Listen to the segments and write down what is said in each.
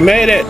We made it.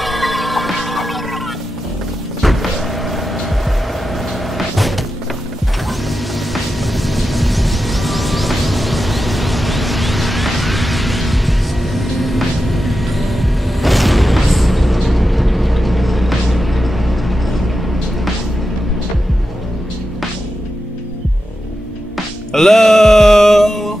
Hello.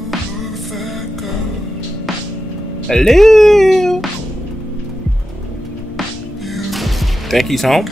Hello. Think he's home?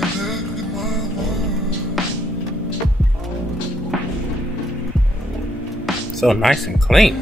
So nice and clean.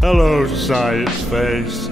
Hello, science face.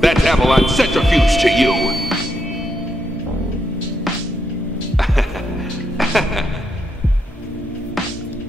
That's Avalon centrifuge to you.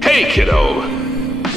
hey, kiddo.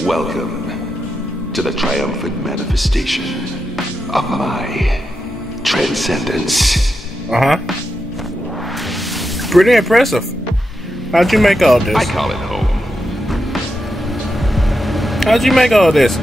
Welcome to the triumphant manifestation of my transcendence. Uh huh. Pretty impressive. How'd you make all this? I call it home. How'd you make all this?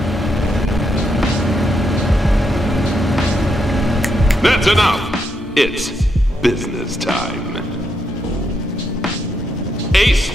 That's enough. It's business time. Ace,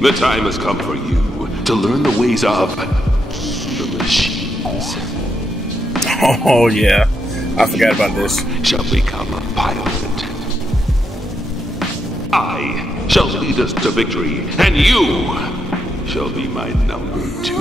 the time has come for you to learn the ways of the machines. Oh yeah, I forgot about this. Shall become a pilot. I shall lead us to victory, and you shall be my number two.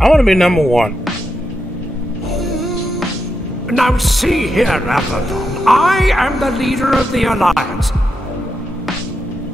I want to be number one. Now see here, Abaddon. I am the leader of the Alliance.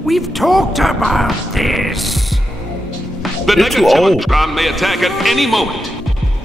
We've talked about this. The You're too. Negatron may attack at any moment.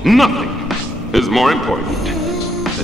Nothing is more important than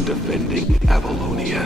defending Avalonia.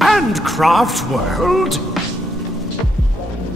And Craft World.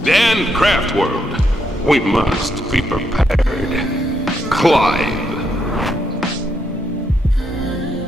And Craft World, we must be prepared. Clive,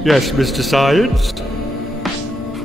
Yes, Mr. Science?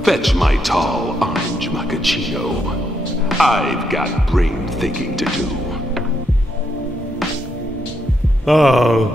fetch my tall orange macchiato. I've got brain thinking to do. Oh,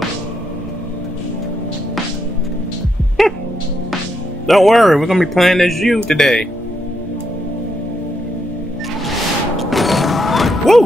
Don't worry, we're gonna be playing as you today. Woo!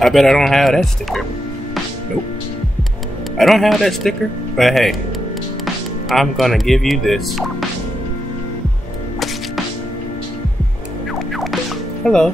I bet I don't have that sticker. Nope. I don't have that sticker, but hey, I'm gonna give you this. Hello.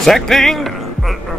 Zack thing!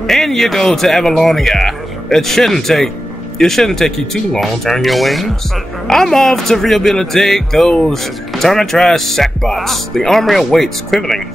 And you go to Avalonia. It shouldn't take it shouldn't take you too long. Turn your wings. I'm off to rehabilitate those Termitraz sackbots. The army awaits, quivering.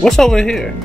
What's over here?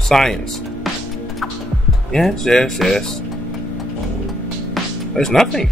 Science. Yes, yes, yes. There's nothing.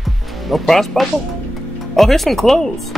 No frost bubble? Oh, here's some clothes.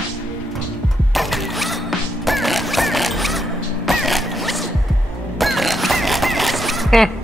Eh.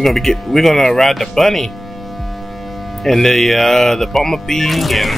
We're gonna be get we're gonna ride the bunny and the uh the bumblebee and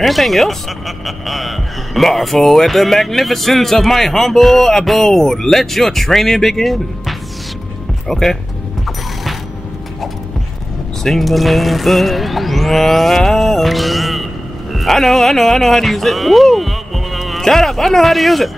anything else? Marvel at the magnificence of my humble abode. Let your training begin. Okay. Single. I know, I know, I know how to use it. Woo! Shut up! I know how to use it.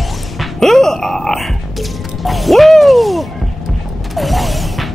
Woo!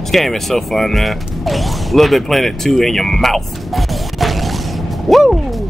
This game is so fun, man. A little bit it too in your mouth. Woo!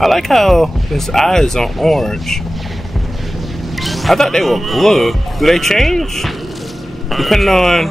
I like how his eyes are orange. I thought they were blue. Do they change? Depending on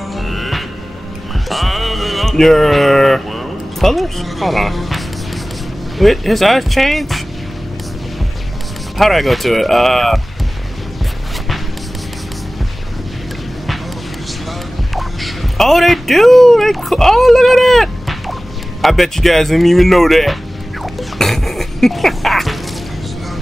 your colors? Hold on. Wait, his eyes change? How do I go to it? Uh. Oh, they do. They. Oh, look at that. I bet you guys didn't even know that.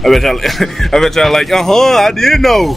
I bet y'all. I bet y'all like. Uh huh. I did know.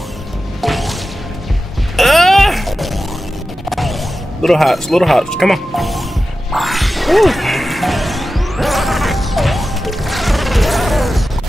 Ah. Little hots. Little hots. Come on. Woo.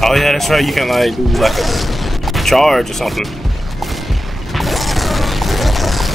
Oh yeah, that's right. You can like do like a charge or something.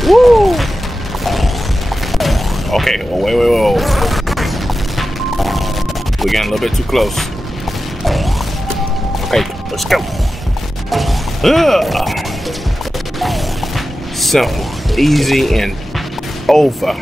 Woo! Okay. Wait, wait, wait. wait. We're getting a little bit too close. Okay, let's go. Ugh. Simple, easy, and over.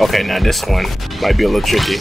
Okay, now this one might be a little tricky.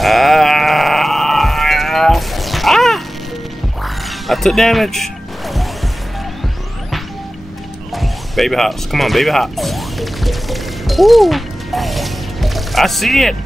Ah! Ah! I took damage. Baby hops. Come on, baby hops. Woo! I see it.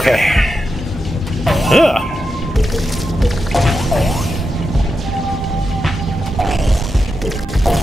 Okay. Ugh.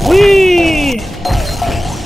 Whee!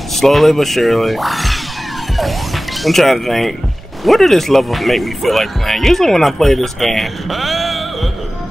Slowly but surely. I'm trying to think. What did this level make me feel like playing? Usually when I play this game,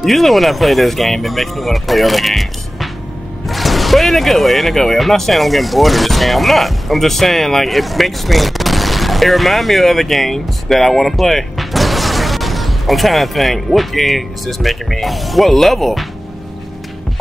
usually when I play this game, it makes me want to play other games. In a good way, in a good way. I'm not saying I'm getting bored of this game. I'm not. I'm just saying like it makes me. It reminds me of other games that I want to play. I'm trying to think. What game is this making me? What level?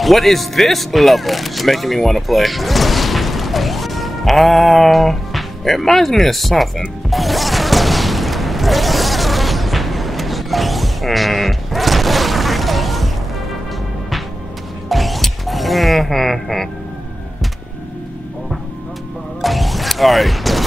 What is this level making me want to play? Uh, it reminds me of something.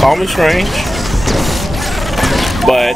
Call me strange. But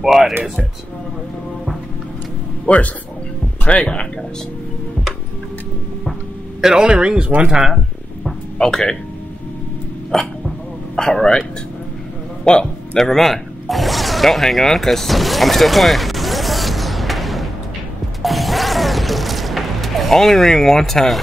what is it? Where's the phone? Hang on, guys. It only rings one time. Okay. Uh, all right. Well, never mind. Don't hang on, because I'm still playing. Only ring one time.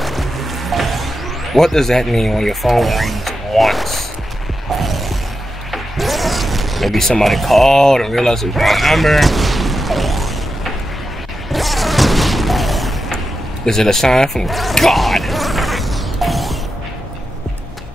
What does that mean when your phone rings Maybe somebody called and realized it was the wrong number. Is it a sign from God?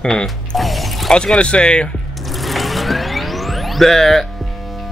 Hmm. I was gonna say that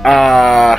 uh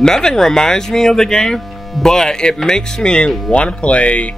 nothing reminds me of the game, but it makes me want to play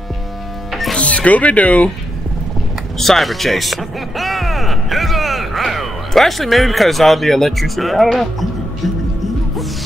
Scooby Doo Cyber Chase. Well, actually, maybe because all the electricity. I don't know.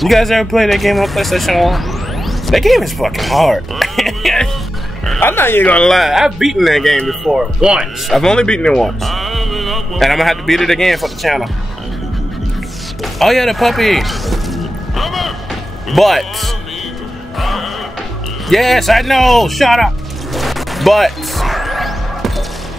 You guys ever play that game on PlayStation 1? That game is fucking hard. I'm not even gonna lie. I've beaten that game before. Once. I've only beaten it once. And I'm gonna have to beat it again for the channel. Oh yeah, the puppy. But Yes, I know. Shut up. But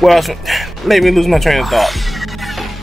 what else made me lose my train of thought?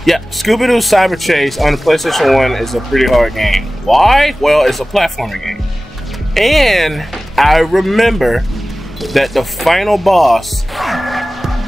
Yeah, Scooby-Doo Cyber Chase on the PlayStation 1 is a pretty hard game. Why? Well, it's a platforming game. And I remember that the final boss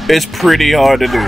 is pretty hard to do.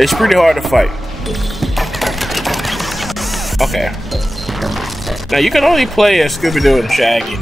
It's pretty hard to fight. Okay. Now you can only play as Scooby-Doo and Shaggy.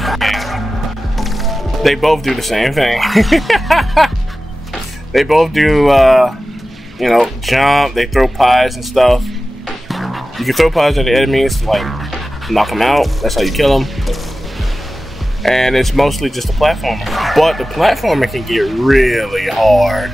They both do the same thing. they both do, uh, you know, jump, they throw pies and stuff. You can throw pies at the enemies to, like, knock them out. That's how you kill them. And it's mostly just a platformer. But the platformer can get really hard.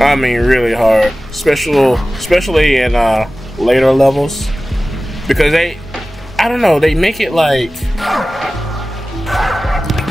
I mean, really hard. Special, especially in uh, later levels. Because they, I don't know, they make it like...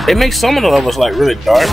They make some of the levels, like, really dark.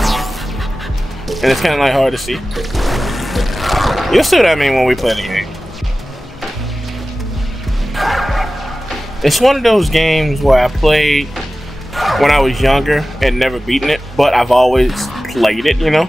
And it's kind of, like, hard to see. You'll see what I mean when we play the game. It's one of those games where I played when I was younger and never beaten it, but I've always played it, you know?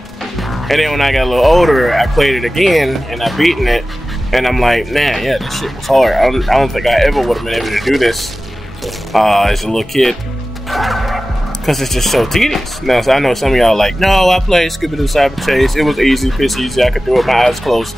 And then when I got a little older, I played it again and I beaten it, and I'm like, man, yeah, this shit was hard. I don't, I don't think I ever would have been able to do this uh, as a little kid. Because it's just so tedious. Now, so I know some of y'all like, no, I played Scooby Doo Cyber Chase. It was easy, piss easy. I could do it with my eyes closed.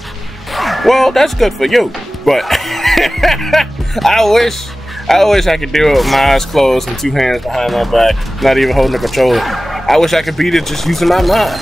Well, that's good for you. But I wish I wish I could do it with my eyes closed and two hands behind my back, not even holding the controller. I wish I could beat it just using my mind.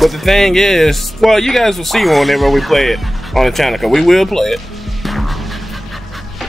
But the thing is, well, you guys will see whenever we play it on the channel, because we will play it.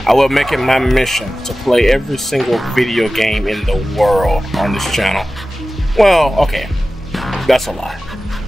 I will make it my mission to play every single video game in the world on this channel. Well, okay, that's a lie.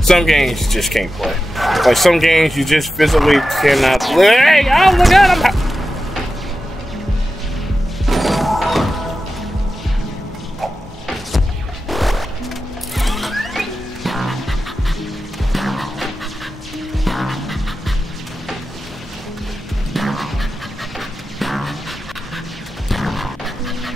Some games you just can't play. Like some games you just physically cannot play. Hey, oh look at him!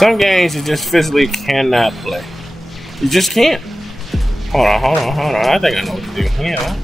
Some games you just physically cannot play. You just can't. Hold on, hold on, hold on. I think I know what to do. Yeah.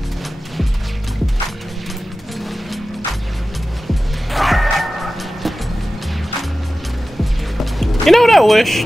You know what I wish?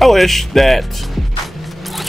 I wish that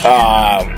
um,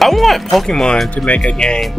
I want Pokemon to make a game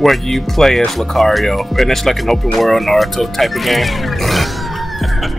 where you play as Lucario, and it's like an open world Naruto type of game.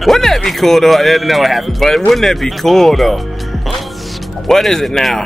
Wouldn't that be cool though? I didn't know what happened, but wouldn't that be cool though? What is it now?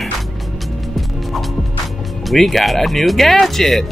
We got a new gadget.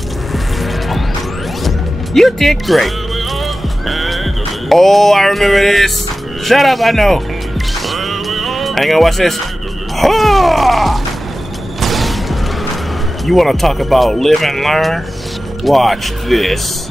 You did great. Oh, I remember this. Shut up, I know. I ain't gonna watch this. You wanna talk about live and learn? Watch this.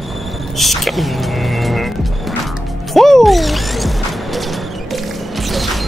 Woo!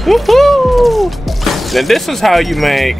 Woohoo! Then this is how you make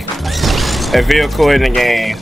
a vehicle in the game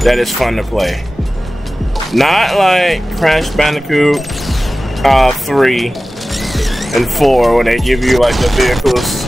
that is fun to play. Not like Crash Bandicoot uh, 3 and 4 when they give you like the vehicles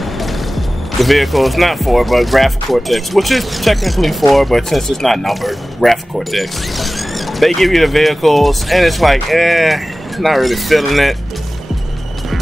the vehicles, not 4, but Wrath of Cortex, which is technically 4, but since it's not numbered, Wrath of Cortex. They give you the vehicles, and it's like, eh, not really feeling it.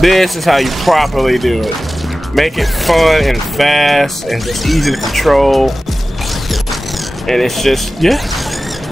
This is how you properly do it. Make it fun and fast and just easy to control. And it's just, yeah,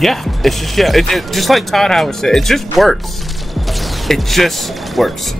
yeah, it's just, yeah, it, it just like Todd Howard said, it just works. It just works.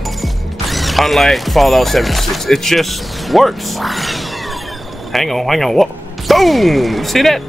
Unlike Fallout 76, it just works. Hang on, hang on, what? Boom! You see that?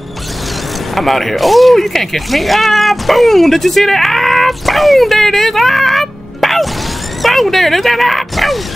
I'm out of here. Oh, you can't catch me. Ah, boom. Did you see that? Ah, boom. There it is. Ah, boom. Boom. There it is. Ah, boom.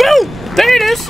Boom. There it is.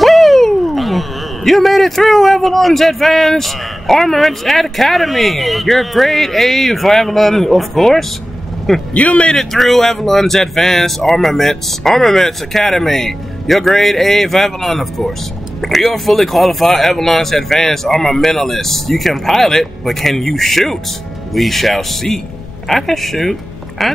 Woo. You made it through Avalon's Advanced Armaments Academy. You're grade A for Avalon, of course. you made it through Avalon's Advanced Armaments Armaments Academy. You're grade A of Avalon, of course. You're fully qualified Avalon's advanced Armamentalist. You can pilot, but can you shoot? We shall see. I can shoot. I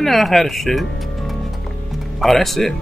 know how to shoot. Oh, that's it.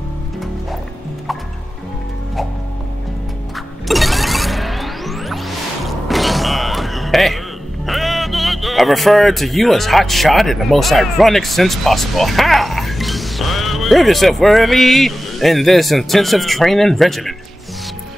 Hey. I refer to you as Hot Shot in the most ironic sense possible. Ha! Prove yourself worthy in this intensive training regimen.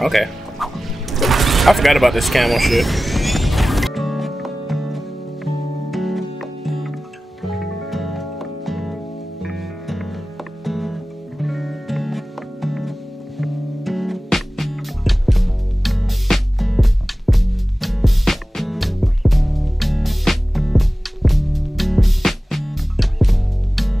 Okay. I forgot about this camel shit.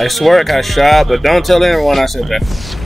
Nice work, I shot, but don't tell anyone I said that.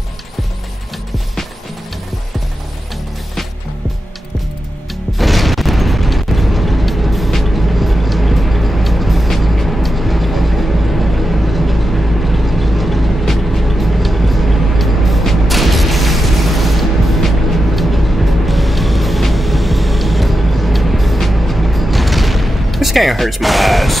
This game hurts my eyes.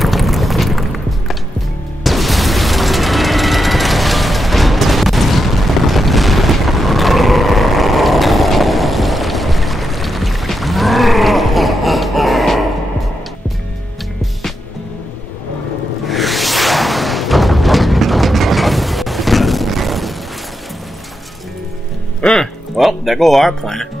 Mm, well, there go our plan.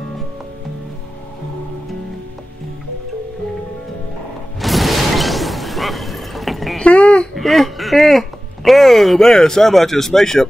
Sorry about your spaceship.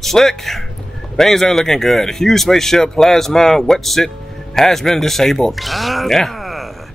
Slick. Things aren't looking good. Huge spaceship plasma wetsuit has been disabled. Yeah.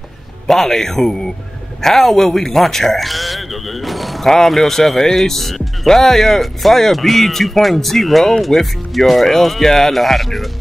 Ballyhoo. How will we launch her? Calm yourself, Ace. Your, fly B 2.0 with your elf. Yeah, I know how to do it.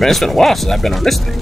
Man, it's been a while since I've been on this thing.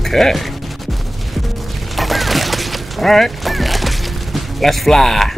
Okay. Alright. Let's fly.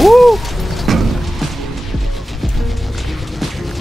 Woo!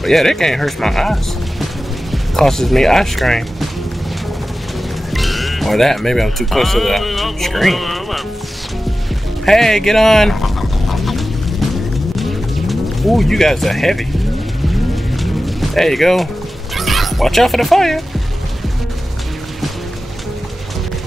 But yeah, that can't hurt my eyes. Causes me eye strain. Or that, maybe I'm too close to the screen. Hey, get on! Ooh, you guys are heavy. There you go. Watch out for the fire.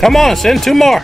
Come on, send two more.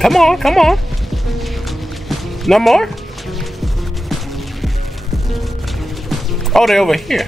Come on, come on. No more? Oh, they're over here.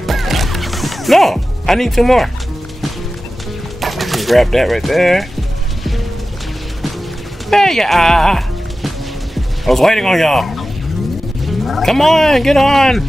No, I need two more. Grab that right there. There you are. I was waiting on y'all. Come on, get on!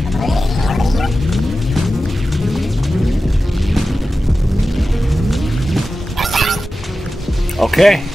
Okay.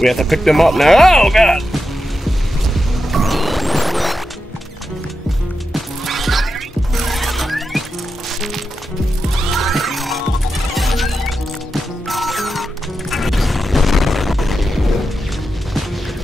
We have to pick them up now. Oh, God!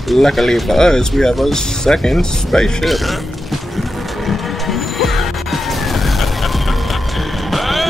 Luckily for us, we have a second spaceship.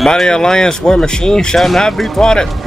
Mighty Alliance war machine shall not be thwarted.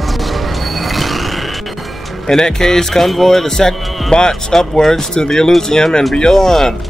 In that case, convoy the sec bots upwards to the Elysium and beyond.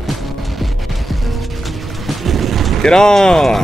Get on!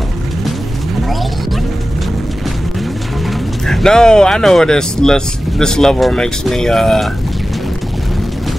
No, I know where this this this level makes me uh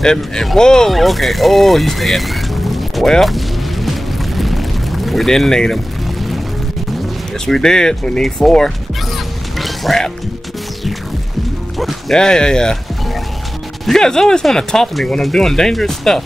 and, and, whoa, okay. Oh, he's dead. Well, we didn't need him. Yes, we did. We need four. Crap. Yeah, yeah, yeah. You guys always want to talk to me when I'm doing dangerous stuff.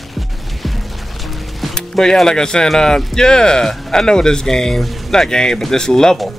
But yeah, like I said, uh, yeah, I know this game, not game, but this level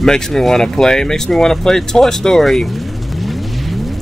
makes me want to play. Makes me want to play Toy Story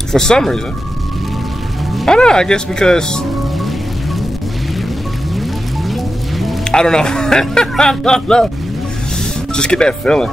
for some reason. I don't know, I guess because I don't know. I don't know. Just get that feeling.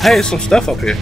Hey, some stuff up here.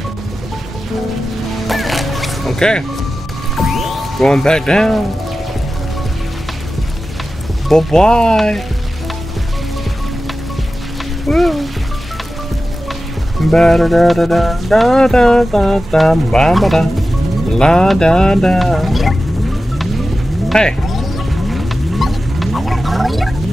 Okay. Going back down. Bye bye. Woo. Ba da da da da da da da da ba ba da la da da. Hey.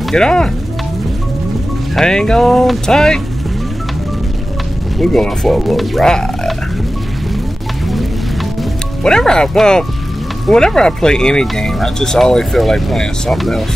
Get on. Hang on tight. We're going for a little ride. Whenever I, well, whenever I play any game, I just always feel like playing something else.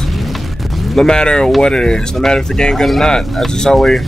No matter what it is, no matter if the game good or not, I just always,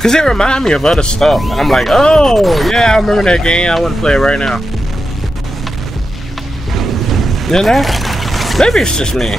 cause it remind me of other stuff, and I'm like, oh yeah, I remember that game. I want to play it right now. You know? Maybe it's just me.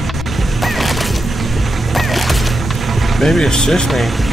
Maybe it's just me.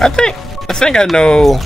I think I think I know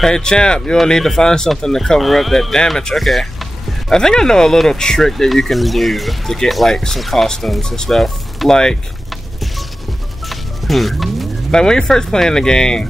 Hey champ, you'll need to find something to cover up that damage. Okay. I think I know a little trick that you can do to get like some costumes and stuff. Like Hmm. Like when you're first playing the game,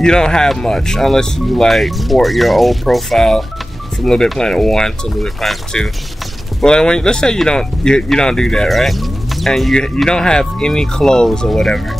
you don't have much unless you like port your old profile from LittleBigPlanet One to LittleBigPlanet Two. But like when let's say you don't you, you don't do that, right? And you you don't have any clothes or whatever.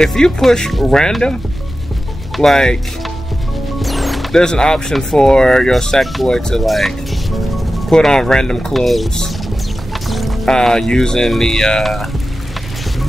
If you push random, like there's an option for your Sackboy to like put on random clothes uh, using the uh,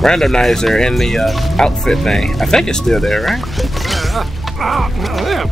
randomizer in the uh, outfit thing. I think it's still there, right?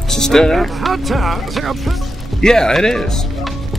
Is it still there? Yeah, it is.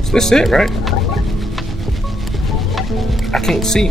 Is this it, right? I can't see.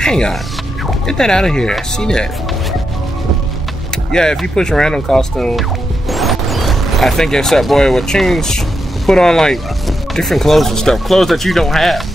Hang on. Get that out of here. I see that. Yeah, if you push a random costume, I think your Boy will change, put on like different clothes and stuff, clothes that you don't have.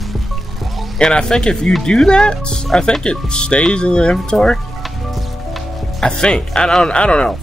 And I think if you do that, I think it stays in your inventory. I think. I don't I don't know.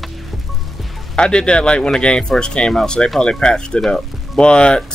I did that like when the game first came out, so they probably patched it up. But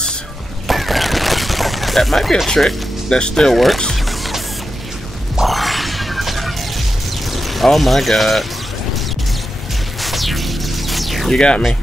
that might be a trick that still works. Oh my god. You got me.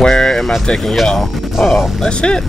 Where am I taking y'all? Oh, that's it.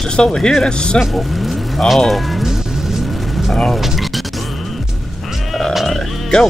Just over here, that's simple. Oh. Oh. Uh, go.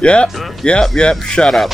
Yep, yep, yep, shut up.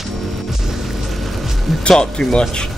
You talk too much.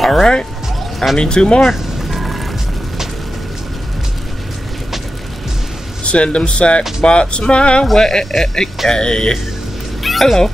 Alright, I need two more. Send them sack bots my way. Hello.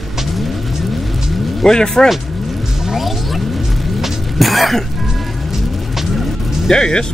Where's your friend? there he is.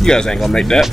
You guys ain't gonna make that.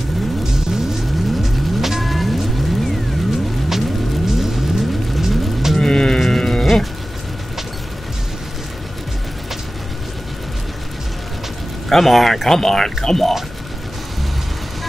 Come on, come on, come on.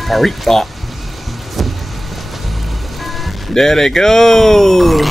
Marita. There they go.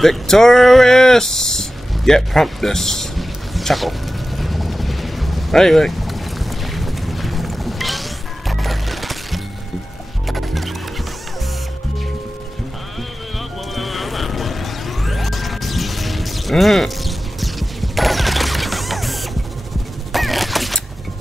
Victorious. Yet promptness. Chuckle. Anyway. Mm.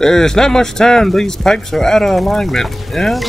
There's not much time. These pipes are out of alignment. Yeah?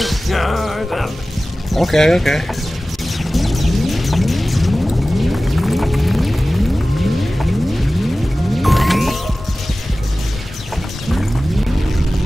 Okay, okay.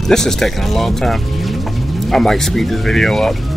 This is taking a long time. I might speed this video up.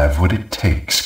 Have what it takes.